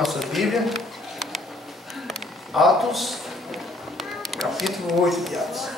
a sua Bíblia. Atos, capítulo 8 de Atos.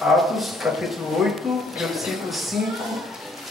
Atos, capítulo 8, versículo 5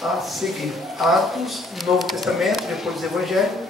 a seguir. Atos, Novo Testamento, depois do Evangelho.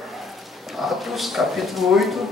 Atos, capítulo 8,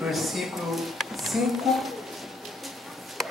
versículo 5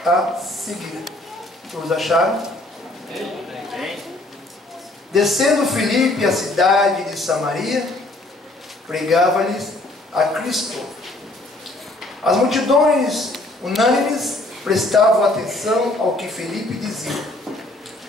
a seguir. Todos acharam? Descendo Filipe à cidade de Samaria, pregava-lhes a Cristo. As multidões unânimes prestavam atenção ao que Filipe dizia,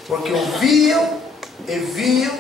porque ouviam e viam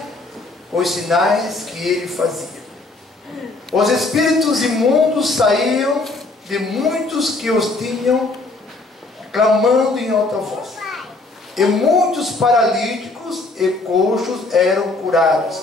os sinais que ele fazia. Os espíritos imundos saíam de muitos que os tinham, clamando em alta voz. E muitos paralíticos e coxos eram curados.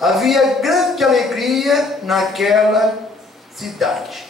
Havia grande alegria naquela cidade.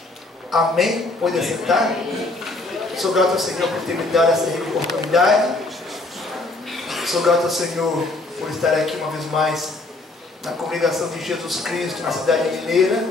Amém? Pode aceitar? Sou grato ao Senhor por ter me dado essa oportunidade. Sou grato ao Senhor por estar aqui uma vez mais na congregação de Jesus Cristo, na cidade de Mineira,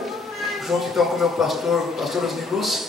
junto então com o meu pastor, o pastor Osni Lúcio,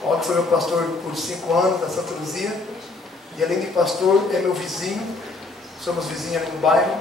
que foi meu pastor por cinco anos da Santa Luzia, e além de pastor, é meu vizinho, somos vizinhos ali no bairro.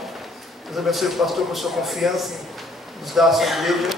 Deus abençoe o pastor por sua confiança em nos dar a sua igreja,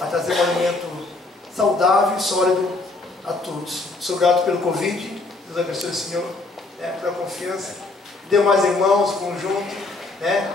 a trazer um alimento saudável e sólido a todos. Sou grato pelo convite, Deus abençoe o Senhor né, pela confiança. Demais irmãos, conjunto, né?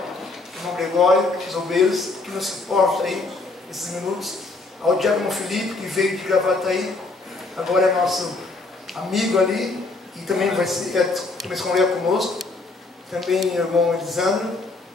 irmão Gregório, os obreiros, que nos suporta aí esses minutos, ao Diácono Felipe, que veio de Gravataí, agora é nosso amigo ali, e também vai ser, é, também se congregar conosco, também o irmão Elisandro,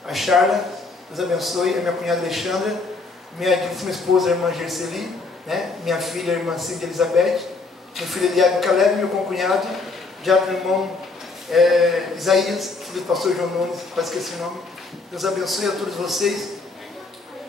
a Charla, Deus abençoe, a minha cunhada Alexandra, minha querida esposa, a irmã Gerseli, né? minha filha, a irmã Cíntia Elizabeth, meu filho Eliabe Caleb, meu concunhado, já o irmão é, Isaías, filho do pastor João Nunes, quase esqueci o nome, Deus abençoe a todos vocês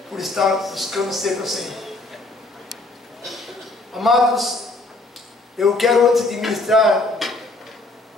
por estar buscando sempre o Senhor. Amados, eu quero antes de ministrar,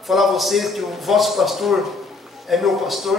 falar a vocês que o vosso pastor é meu pastor,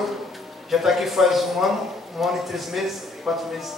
já está aqui faz um ano, um ano e três meses, quatro meses.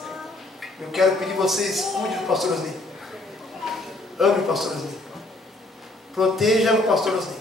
Eu quero pedir vocês, cuide do pastor Osni. Ame o pastor Osni. Proteja o pastor Osni.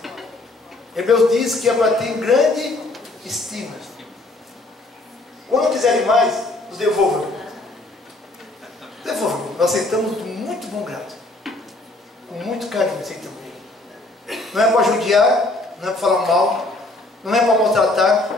Hebreus diz que é para ter grande estima. Quando quiserem mais, nos devolvam. Devolvam. Nós aceitamos com muito bom grado. Com muito carinho aceitamos. Não é para judiar, não é para falar mal, não é para maltratar,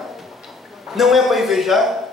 não é para invejar,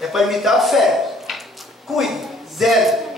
é para imitar a fé. Cuide, zero.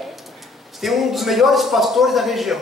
Tem um dos melhores pastores da região.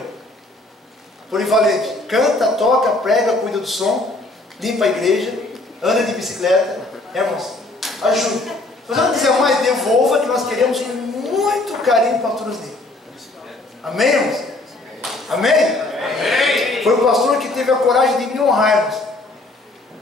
Polivalente. Canta, toca, prega, cuida do som, limpa a igreja, anda de bicicleta. É, irmãos? ajude. Se você não quiser mais, devolva, que nós queremos com muito carinho pastores dele. Amém, irmãos? Amém? Amém? Foi o pastor que teve a coragem de me honrar, irmãos.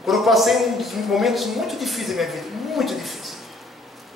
Quando eu passei uns momentos muito difíceis na minha vida, muito difíceis.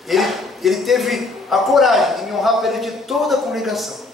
Ele, ele teve a coragem de me honrar perante toda a congregação.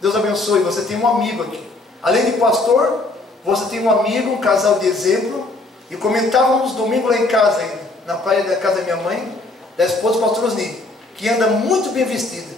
Deus abençoe, você tem um amigo aqui. Além de pastor, você tem um amigo, um casal de exemplo. E comentávamos domingo lá em casa na praia da casa da minha mãe, da esposa do pastor Osni, que anda muito bem vestida,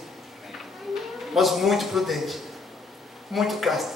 mas muito prudente, muito casta.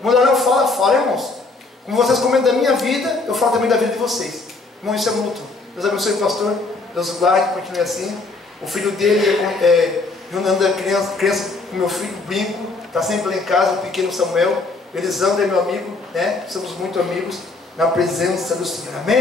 Como eu fala, fala, irmãos. Como vocês comentam da minha vida, eu falo também da vida de vocês. Irmão, isso é mútuo. Deus abençoe o pastor, Deus guarde, continue assim. O filho dele é, é anda criança, criança com meu filho, brinco, está sempre lá em casa, o pequeno Samuel. Elisandro é meu amigo, né? Somos muito amigos na presença do Senhor. Amém?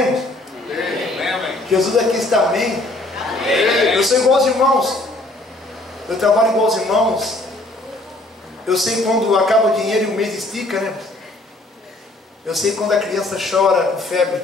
Irmãos? Jesus aqui está, amém? amém? Eu sou igual aos irmãos. Eu trabalho igual aos irmãos. Eu sei quando acaba o dinheiro e o mês estica, né? Eu sei quando a criança chora com febre.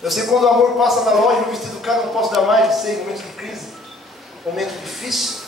Eu sei quando o amor passa na loja, no vestido caro, não posso dar mais, eu sei, momento de crise, momento difícil.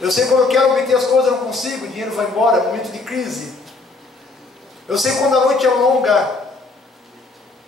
Eu sei quando eu quero obter as coisas, não consigo, o dinheiro vai embora, momento de crise. Eu sei quando a noite é longa,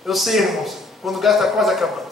eu sei, irmãos, quando o gás está quase acabando.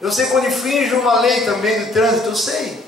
Eu sei quando infringe uma lei também de trânsito, eu sei.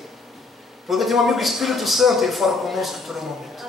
Porque eu tenho um amigo Espírito Santo, ele fala conosco todo momento.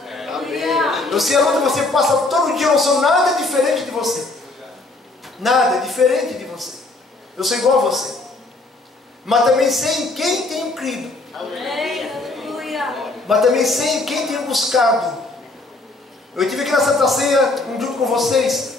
Eu sei aonde você passa todo dia, eu não sou nada diferente de você. Nada diferente de você. Eu sou igual a você. Mas também sei em quem tenho crido. Mas também sei em quem tenho buscado. Eu tive aqui na Santa Ceia, um junto com vocês.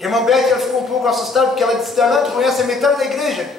Irmã Beth, ela ficou um pouco assustada, porque ela disse, Arnaldo, tu conhece a metade da igreja.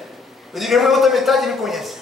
Eu digo, irmã, a outra metade me conhece.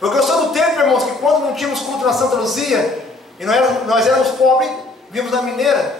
Porque eu sou do tempo, irmãos, que quando não tínhamos culto na Santa Luzia, e nós éramos, nós éramos pobres, vimos na mineira.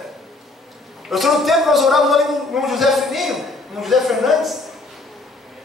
Eu sou do tempo que nós orávamos ali no, no José Fininho, no José Fernandes.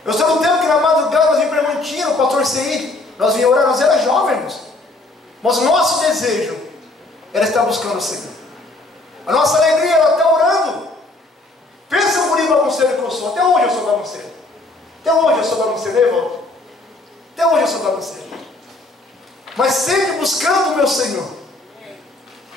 Eu sou do tempo que na madrugada nós vimos para Mantinha, o pastor. Nós vínhamos orar, nós éramos jovens. Mas o nosso desejo era estar buscando o Senhor. A nossa alegria era estar orando. Pensa no guri bagunceiro que eu sou. Até hoje eu sou bagunceiro. Até hoje eu sou bagunceiro, Evaldo. Até hoje eu sou bagunceiro. Mas sempre buscando o meu Senhor.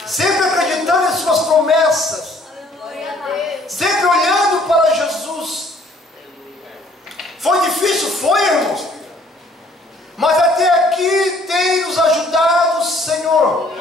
Sempre acreditando em suas promessas. Sempre olhando para Jesus. Foi difícil? Foi, irmãos. Mas até aqui tem nos ajudado Senhor.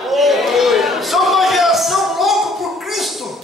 Somos uma geração louca por Cristo.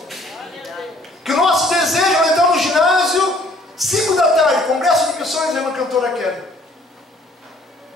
Que o nosso desejo é entrar no ginásio, 5 da tarde, Congresso de Missões, irmã cantora Kelly.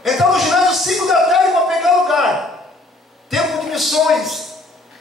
Entrar no ginásio 5 da tarde para pegar lugar. Tempo de missões,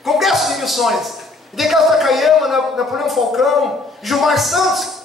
Congresso de Missões. De Casa Takayama, Napoleão Falcão, Gilmar Santos.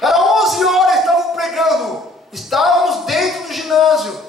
Era 11 horas, estavam pregando. Estávamos dentro do ginásio.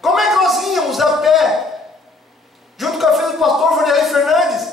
Como é que nós íamos a pé? Junto com a filha do pastor Vanderlei Fernandes.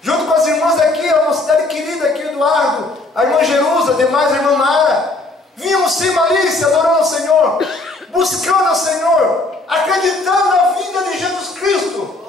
Junto com as irmãs daqui, a nossa cidade querida aqui, Eduardo, a irmã Jerusa, demais a irmã Mara. Vínhamos sem malícia, adorando ao Senhor, buscando ao Senhor, acreditando na vinda de Jesus Cristo,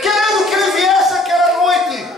querendo que Ele viesse aquela noite.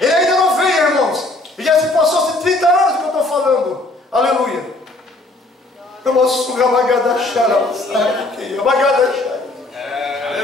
Ele ainda não veio, irmãos. E já se passou 30 anos do que eu estou falando. Aleluia.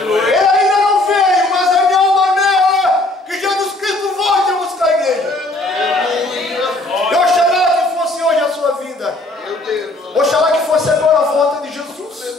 Ele ainda não veio, mas a minha alma nela, que Jesus Cristo volte a buscar a igreja. Eu Oxalá que fosse hoje a sua vida. Oxalá que fosse agora a volta de Jesus.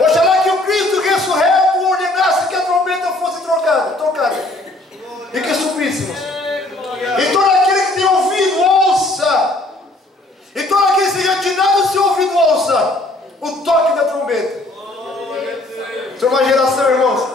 Oxalá que o Cristo ressurreto ordenasse que a trombeta fosse trocada, trocada. E que subíssemos. E todo aquele que tem ouvido, ouça. E todo aquele que seja atinado o seu ouvido, ouça toque da trombeta. Somos uma geração, irmãos,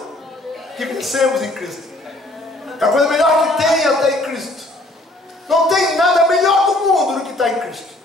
que vencemos em Cristo. É a coisa melhor que tem até em Cristo. Não tem nada melhor do mundo do que está em Cristo.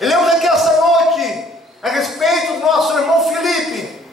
E lembra aqui essa noite, a respeito do nosso irmão Felipe.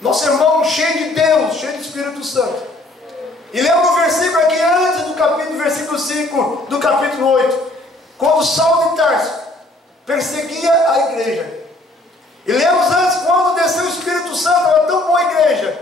Nosso irmão cheio de Deus, cheio do Espírito Santo. E lembra o versículo aqui antes do capítulo, versículo 5 do capítulo 8. Quando Saulo de Tarso perseguia a igreja. E lemos antes quando desceu o Espírito Santo, era tão boa a igreja,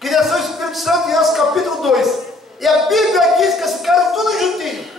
que desceu o Espírito Santo em Atos capítulo 2. E a Bíblia diz que esse cara tudo juntinho.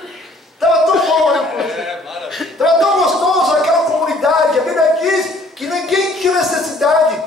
Estava tão bom, né? Estava tão gostoso aquela comunidade. A Bíblia diz que ninguém tinha necessidade.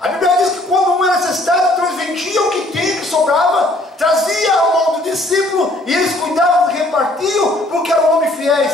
A Bíblia diz que quando um era necessitado, vendiam o que tinha, que sobrava, trazia ao mão do discípulo e eles cuidavam, repartiam, porque eram homens fiéis.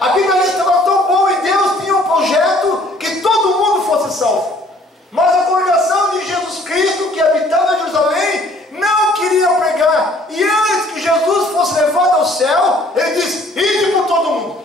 A Bíblia diz que estava tão bom e Deus tinha um projeto que todo mundo fosse salvo. Mas a congregação de Jesus Cristo, que habitava Jerusalém, não queria pregar. E antes que Jesus fosse levado ao céu, ele disse: Ide por todo mundo.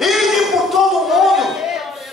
Ide por todo mundo.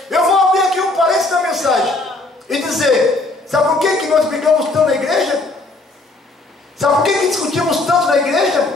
Eu vou abrir aqui um parênteses da mensagem e dizer: sabe por que, que nós brigamos tanto na igreja? Sabe por que, que discutimos tanto na igreja?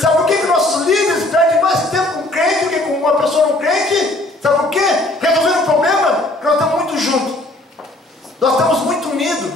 Sabe por que, que nossos líderes perdem mais tempo com crente do que com uma pessoa não crente? Sabe por quê? Resolvendo o problema? Porque nós estamos muito juntos. Nós estamos muito unidos.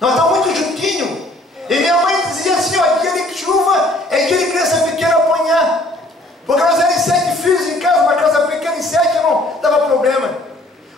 Nós estamos muito juntinhos. E minha mãe dizia assim: ó, dia de chuva é dia de criança pequena apanhar. Porque nós éramos sete filhos em casa, uma casa pequena em sete não dava problema.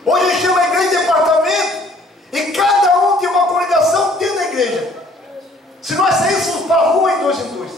Hoje a gente chama a igreja de departamento e cada um tem uma congregação dentro da igreja. Se nós saíssemos para a rua em dois em dois,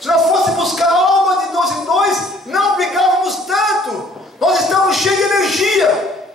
se nós fôssemos buscar alma de dois em dois, não brigávamos tanto. Nós estamos cheios de energia.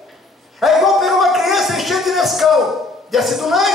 É igual pegar uma criança enchendo de Nescau, de acidulante,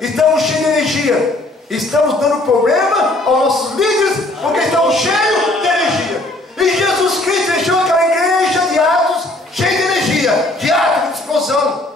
Estamos cheios de energia. Estamos dando problema aos nossos líderes porque estamos cheios de energia. E Jesus Cristo deixou aquela igreja de atos cheia de energia, de atos de explosão.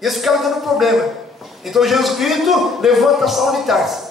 E eles ficaram dando problema. Então Jesus Cristo levanta a sala de Tarso.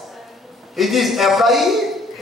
E diz: É para ir.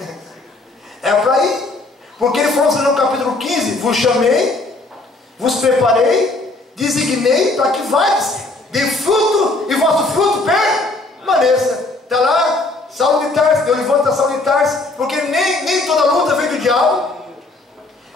É para ir. Porque ele falou assim no capítulo 15: Vos chamei, vos preparei, designei para que vais, de fruto e vosso fruto permaneça. Está lá, Saulo de Tarso, eu levanto a Saulo de Tarso, porque nem, nem toda luta vem do diabo,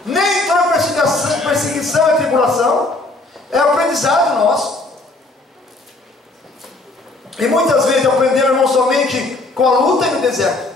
nem toda perseguição, perseguição é tribulação, é aprendizado nosso. E muitas vezes aprenderam não somente com a luta no deserto.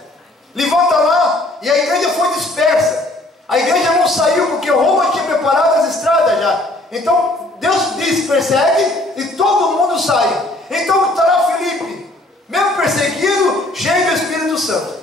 Levanta lá, e a igreja foi dispersa. A igreja não saiu porque Roma tinha preparado as estradas já. Então Deus diz: persegue e todo mundo sai. Então está lá Felipe, mesmo perseguido, cheio do Espírito Santo.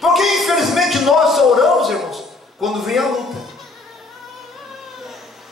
Porque infelizmente nós só oramos, irmãos, quando vem a luta.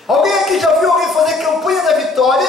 Alguém aqui já viu alguém fazer campanha da vitória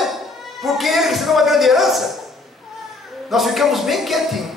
porque ele recebeu uma grande herança? Nós ficamos bem quietinhos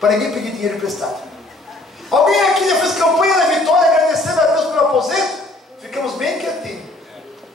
para ninguém pedir dinheiro emprestado. Alguém aqui já fez campanha da vitória agradecendo a Deus pelo aposento? Ficamos bem quietinhos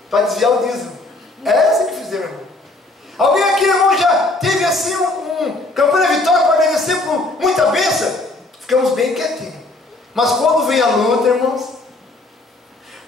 para desviar o dízimo. É assim que fizeram, irmão. Alguém aqui, irmão, já teve assim um, um campanha vitória para agradecer por muita bênção? Ficamos bem quietinhos. Mas quando vem a luta, irmãos,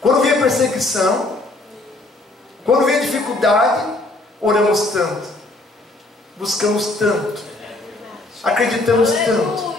quando vem a perseguição, quando vem a dificuldade, oramos tanto, buscamos tanto, acreditamos tanto,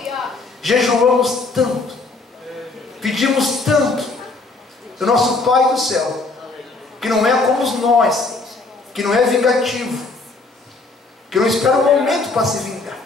jejuamos tanto, pedimos tanto do nosso Pai do céu, que não é como nós, que não é vingativo, que não espera um momento para se vingar.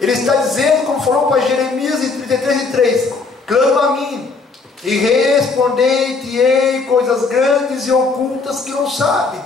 Ele está dizendo, como falou para Jeremias em 33 e 3, clama a mim, e respondei-te-ei coisas grandes e ocultas que não sabe.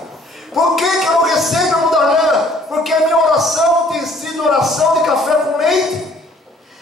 Por que, que eu não recebo o Darlan? Porque a minha oração tem sido oração de café com leite.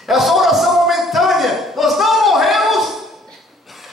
É só oração momentânea. Nós não morremos,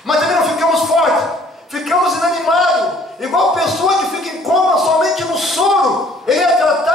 mas também não ficamos fortes. Ficamos inanimados. Igual pessoa que fica em coma somente no soro. Ele é tratado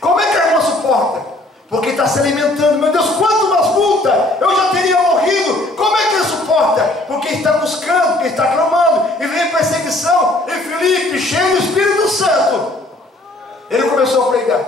Como é que o irmão suporta? Porque está se alimentando, meu Deus, quanto mais multa, eu já teria morrido. Como é que ele suporta? Porque está buscando, porque está clamando, e vem perseguição. E Felipe, cheio do Espírito Santo, ele começou a pregar.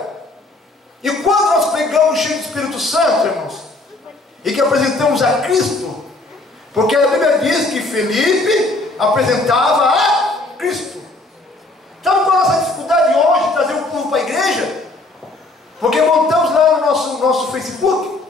E quando nós pegamos cheio do Espírito Santo, irmãos, e que apresentamos a Cristo, porque a Bíblia diz que Felipe apresentava a Cristo. Sabe qual é a nossa dificuldade hoje para a igreja? Porque montamos lá no nosso, nosso Facebook,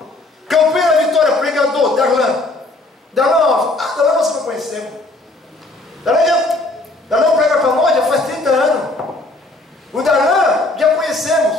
Campanha da Vitória, pregador, Darlan. Darlan, ah, Darlan nós não conhecemos. Darlan, já, Darlan prega para nós já faz 30 anos. O Darlan já conhecemos.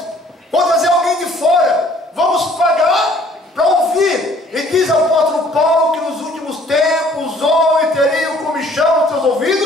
Vamos trazer alguém de fora. Vamos pagar para ouvir. E diz ao apóstolo Paulo que nos últimos tempos os homens teriam comichão nos seus ouvidos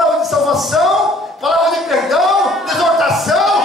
palavra de salvação, palavra de perdão, de exortação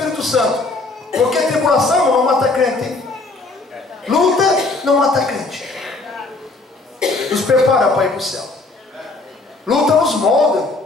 Espírito Santo. Porque a tribulação não mata crente. Luta não mata crente. Nos prepara para ir para o céu. Luta nos molda.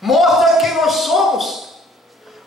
Mostra quem nós somos.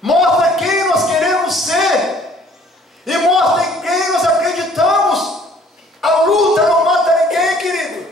Mostra quem nós queremos ser. E mostra em quem nós acreditamos. A luta não mata ninguém, querido.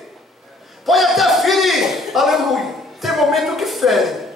Pode até ferir. Aleluia. Tem momento que fere.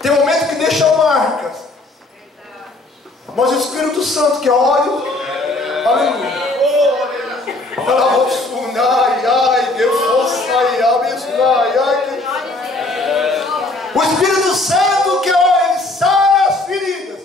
Tem momento que deixa marcas. Mas o Espírito Santo que é óleo. Aleluia. O Espírito Santo que olha, ele sara as feridas.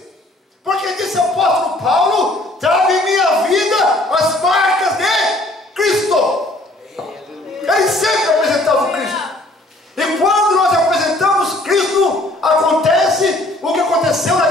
Porque disse o apóstolo Paulo: traga em minha vida as marcas de Cristo. Ele sempre apresentava o Cristo. E quando nós apresentamos Cristo, acontece o que aconteceu naquela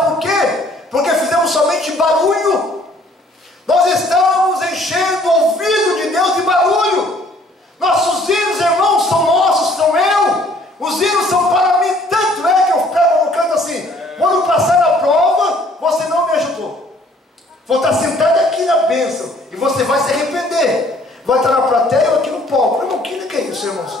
Vou estar sentado aqui na bênção e você vai se arrepender. Vai estar na plateia ou aqui no palco. Irmão, que é isso, irmãos?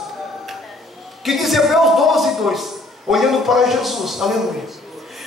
Que diz Hebreus 12, 2 olhando para Jesus, aleluia.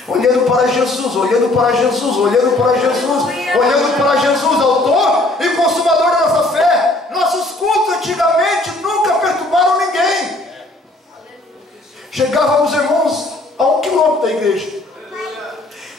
Olhando para Jesus, olhando para Jesus, olhando para Jesus, olhando para Jesus, autor e consumador da nossa fé. Nossos cultos antigamente nunca perturbaram ninguém. Chegávamos, irmãos, a um quilômetro da igreja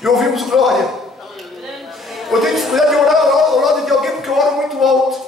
e ouvimos glória. Eu tenho dificuldade de orar ao lado de alguém porque eu oro muito alto,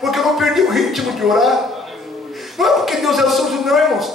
porque eu não perdi o ritmo de orar. Não é porque Deus é surdo, não, irmãos.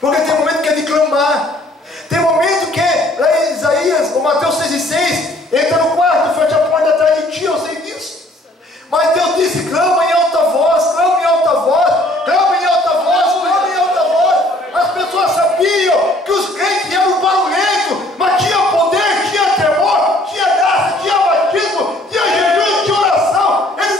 Porque tem momento que é de clamar. Tem momento que, lá em Isaías, o Mateus 6 e 6, entra no quarto, fecha a porta atrás de ti, eu sei disso. Mas Deus disse: clama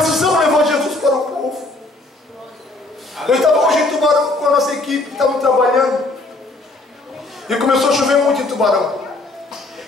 Precisamos levar Jesus para o povo. Eu estava hoje em Tubarão com a nossa equipe, estávamos trabalhando. E começou a chover muito em Tubarão.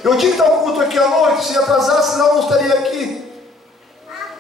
Eu tinha que estar culto aqui à noite, se atrasasse, eu não estaria aqui.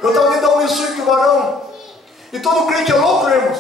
Eu estava dentro da Unisul em Tubarão. E todo crente é louco, irmãos.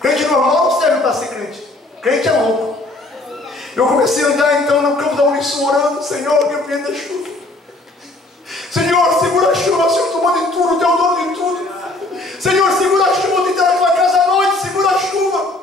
Crente normal não serve para ser crente. Crente é louco. Eu comecei a andar então no campo da Unisson orando, Senhor, me prenda a chuva. Senhor, segura a chuva, Senhor, tomando de tudo, teu dono de tudo. Senhor, segura a chuva, tu entrar na tua casa à noite, segura a chuva.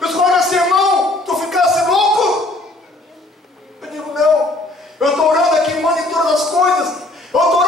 Meus colegas irmão, tu ficasse louco? Eu digo, não. Eu estou orando aqui, manda em todas as coisas. Eu estou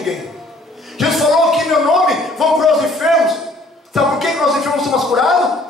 ninguém. Jesus falou que meu nome vão curar os enfermos. Sabe por que, nós enfermos somos curados?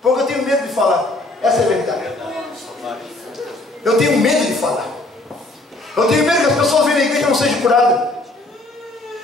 Porque eu tenho medo de falar. Essa é a verdade. Eu tenho medo de falar. Eu tenho medo que as pessoas venham na igreja e não sejam curadas.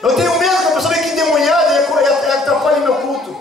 Eu tenho medo que a pessoa venha aqui endemoniada e atrapalhe meu culto.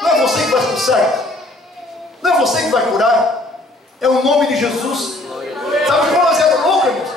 Não é você que vai expulsar. Não é você que vai curar. É o nome de Jesus. Sabe como nós éramos loucos, irmãos?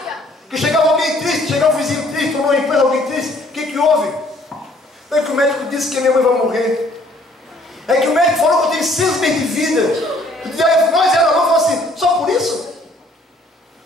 Que chegava alguém triste, chegava um vizinho triste, ou uma empresa, alguém triste. O que, que houve? É que o médico disse que a minha mãe vai morrer. É que o médico falou que eu tenho seis meses de vida. E aí nós éramos loucos assim, só por isso?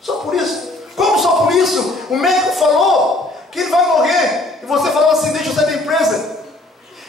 Só por isso? Como só por isso? O médico falou que ele vai morrer. E você falou assim, deixa eu sair da empresa.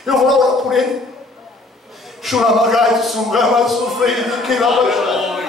Eu vou lá orar por ele. Churamagai, sofrei, que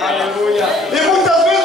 Aleluia. E muitas vezes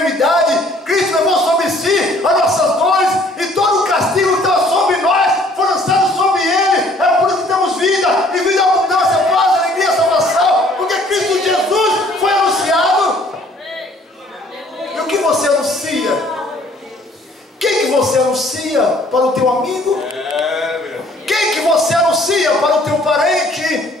você anuncia para o teu parente?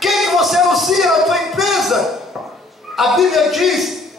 Quem que você anuncia na tua empresa? A Bíblia diz,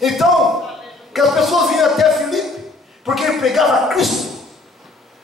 então, que as pessoas vinham até Filipe, porque ele pregava Cristo.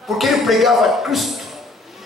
Porque ele pregava Cristo.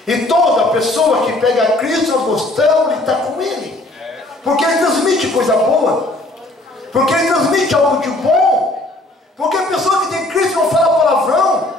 E toda pessoa que pega Cristo, nós gostamos estar com ele. Porque ele transmite coisa boa. Porque ele transmite algo de bom. Porque a pessoa que tem Cristo não fala palavrão.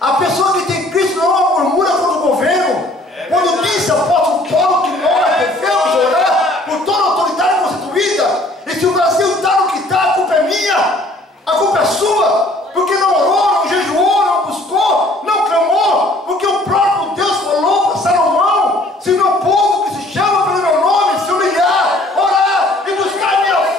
A pessoa que tem Cristo não murmura contra o governo. Quando disse apóstolo Paulo que nós devemos orar por toda a autoridade constituída, e se o Brasil está no que está, a culpa é minha, a culpa é sua, porque não orou, não jejuou, não buscou, não clamou, porque o próprio Deus falou para Salomão: se meu povo que se chama pelo meu nome se humilhar, orar e buscar a minha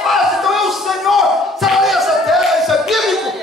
face, então eu, Senhor, sararei essa terra, isso é bíblico.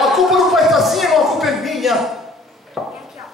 A culpa não pode estar assim, a culpa é minha.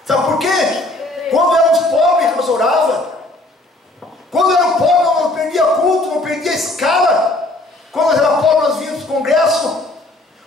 Sabe por quê? Quando éramos pobres, nós orava. Quando éramos pobres, nós não perdia escala. Quando nós éramos pobres, nós o congresso.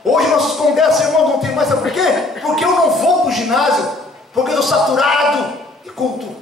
Hoje nossos congressos, irmãos, não tem mais. Sabe por quê? Porque eu não vou para o ginásio. Porque eu estou saturado de culto.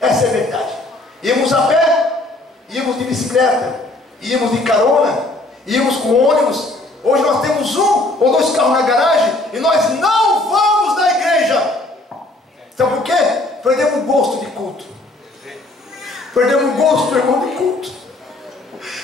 Essa é a verdade. Íamos a pé, íamos de bicicleta, íamos de carona, íamos com ônibus. Hoje nós temos um ou dois carros na garagem e nós não vamos na igreja. Sabe por quê? Perdemos o gosto de culto. Perdemos o gosto, irmão, de culto.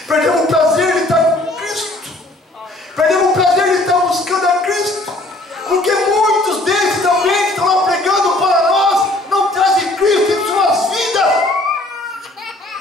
Perdemos o prazer de estar com Cristo. Perdemos o prazer de estar buscando a Cristo. Porque muitos deles também que estão lá pregando para nós não trazem Cristo em suas vidas.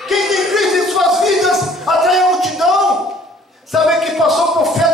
Quem tem Cristo em suas vidas atrai a multidão. Sabe que passou o profeta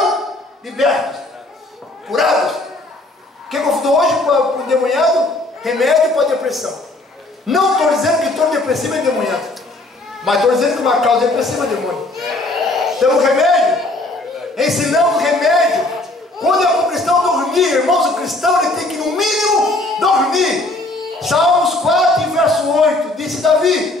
8,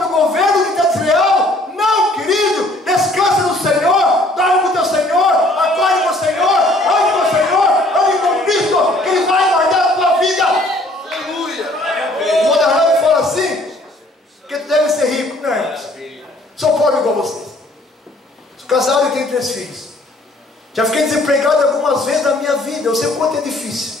Já fiquei desempregado algumas vezes na minha vida. Eu sei o quanto é difícil.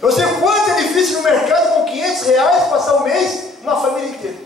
Eu sei o quanto é difícil no mercado com 500 reais passar um mês uma família inteira.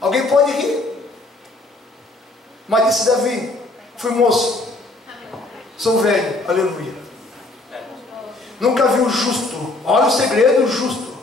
Alguém pode rir? Mas disse Davi, fui moço, sou velho, aleluia. Nunca vi o justo, olha o segredo, o justo,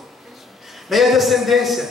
nem a descendência,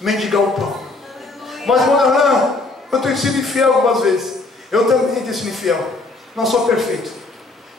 mendigar o pão. Mas, Monarlan, eu tenho sido infiel algumas vezes. Eu também tenho sido infiel. Não sou perfeito.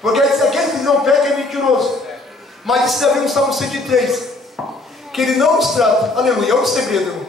Porque aquele que não peca é mentiroso. Mas disse Davi no Salmo 103, que ele não nos trata, aleluia, é o segredo.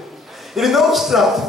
Ele não nos trata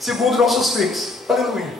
segundo nossos feitos, aleluia.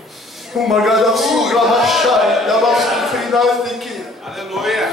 Uma gadaçuga, rachai, da basufrinai tem que. Aleluia.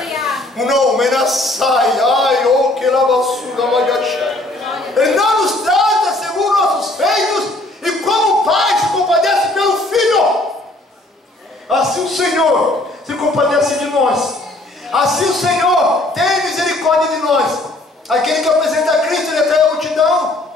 Não, menaçai, ai, oh, que labaçuga, magachai. Ele não nos trata segundo nossos feitos, e como o Pai se compadece pelo Filho, assim o Senhor se compadece de nós. Assim o Senhor tem misericórdia de nós. Aquele que apresenta Cristo, ele atrai a multidão.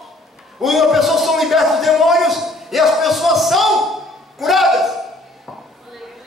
As pessoas são libertas dos demônios e as pessoas são curadas.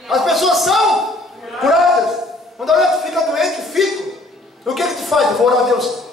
As pessoas são curadas. Quando olha, tu fica doente, fico. O que que tu faz? Eu vou orar a Deus.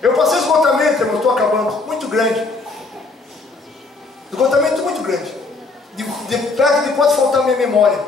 Eu passei esgotamento, irmão, estou acabando, muito grande. Esgotamento muito grande. De, de perto de faltar minha memória.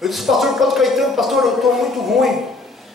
Eu disse, pastor Paulo Caetano, pastor, eu estou muito ruim.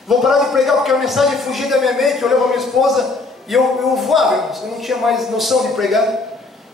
Vou parar de pregar porque a mensagem fugiu da minha mente. Eu levo a minha esposa e eu, eu voava. Eu não tinha mais noção de pregar.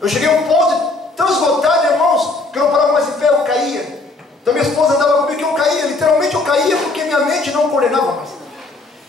Eu cheguei a um ponto tão esgotado, irmãos, que eu não parava mais em pé, eu caía. Então minha esposa andava comigo que eu caía, literalmente eu caía porque minha mente não coordenava mais.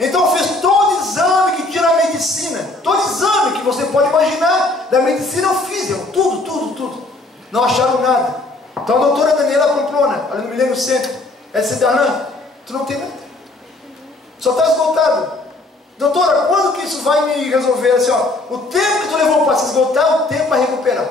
Então eu fiz todo exame que tinha na medicina, todo exame que você pode imaginar da medicina eu fiz, tudo, tudo, tudo. Não acharam nada. Então a doutora Daniela Pamplona, ali no Milênio Centro, ela disse, Darlan, tu não tem nada. Só está esgotado. Doutora, quando que isso vai me resolver? Assim, ó, o tempo que tu levou para se esgotar, o tempo para recuperar.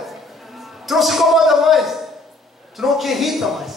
Tu não se incomoda mais. Tu não te irrita mais.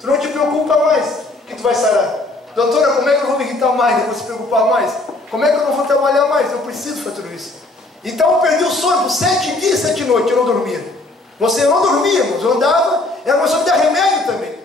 Tu não te preocupa mais que tu vai sarar. Doutora, como é que eu vou me irritar mais? Eu vou se preocupar mais? Como é que eu não vou trabalhar mais? Eu preciso fazer tudo isso. Então eu perdi o sono por sete dias, sete noites, eu não dormia. Você não dormia, irmãos. Eu andava, ela começou a me dar remédio também.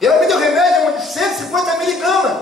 E ela me deu remédio de 150 miligramas.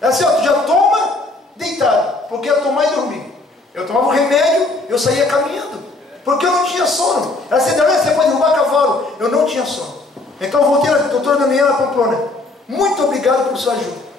Ela assim, ó, tu já toma deitado, porque eu tomar e dormir. Eu tomava o remédio, eu saía caminhando, porque eu não tinha sono. Ela disse, você pode derrubar cavalo. Eu não tinha sono. Então eu voltei na doutora Daniela Pamplona. Muito obrigado por sua ajuda.